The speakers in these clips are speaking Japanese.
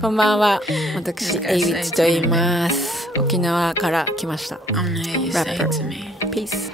こんばんは。私、エイウィッチと言います。沖縄から来ました。Say it to me. ピース。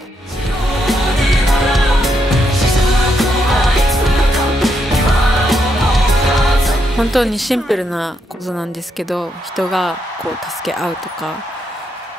本当にシンプルなことなんですけど人がこう助け合うとか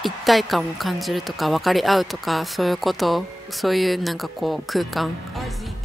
一体感を感じるとか分かり合うとかそういうことそういうなんかこう空間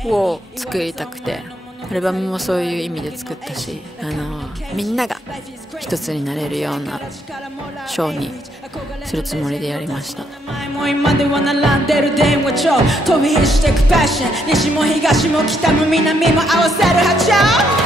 を作りたくてアルバムもそういう意味で作ったしあのみんなが一つになれるようなショーにするつもりでやりました今では並んでる電話帳飛び火してくパッション西も東も北も南も合わせる波長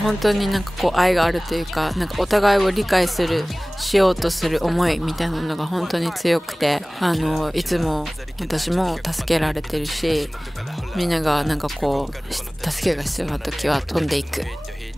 本当になんかこう愛があるというかなんかお互いを理解するしようとする思いみたいなのが本当に強くてあのいつも私も助けられてるしみんながなんかこう助けが必要な時は飛んでいく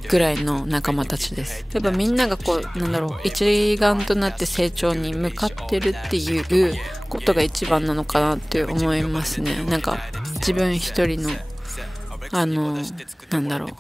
ぐらいの仲間たちです。やっぱみんながこうなんだろう一丸となって成長に向かってるっていうことが一番なのかなって思いますね。なんか自分一人のあのなんだろう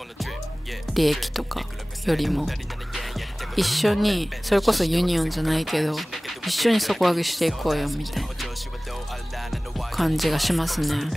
利益とかよりも一緒にそれこそユニオンじゃないけど一緒に底上げしていこうよみたいな感じがしますね。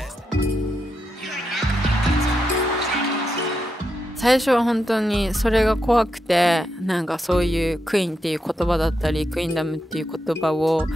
最初は本当にそれが怖くてなんかそういうクイーンっていう言葉だったりクイーンダムっていう言葉を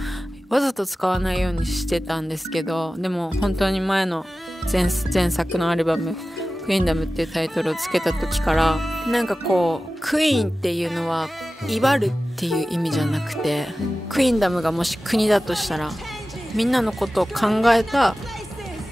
わざと使わないようにしてたんですけどでも本当に前の前前作のアルバム「クイーンダム」っていうタイトルをつけた時からなんかこうクイーンっていうのは威張るっていう意味じゃなくてクイーンダムがもし国だとしたらみんなのことを考えた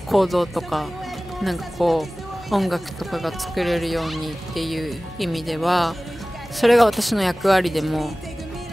構造とかなんかこう音楽とかが作れるようにっていう意味ではそれが私の役割でも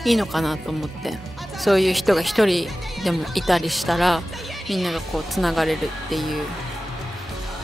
いいのかなと思ってそういう人が一人でもいたりしたらみんながこうつながれるっていう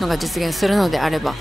のが実現するのであれば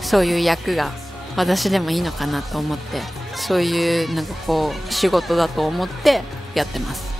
そういう役が私でもいいのかなと思ってそういうなんかこう仕事だと思ってやってます。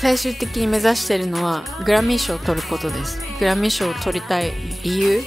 最終的に目指してるのはグラミー賞を取ることです。グラミー賞を取りたい理由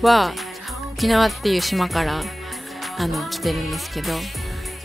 は沖縄っていう島からあの来てるんですけど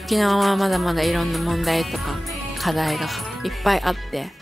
沖縄はまだまだいろんな問題とか課題がいっぱいあって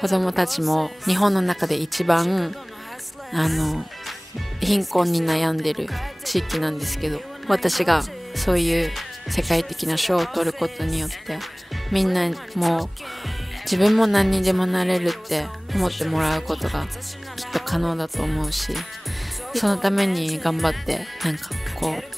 子供たちも日本の中で一番あの貧困に悩んでる地域なんですけど私がそういう世界的な賞を取ることによってみんなも自分も何にでもなれるって思ってもらうことがきっと可能だと思うしそのために頑張ってなんかこう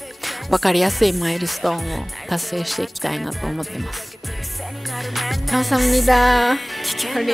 分かりやすいマイルストーンを達成していきたいなと思ってます。감사합니다. 危険な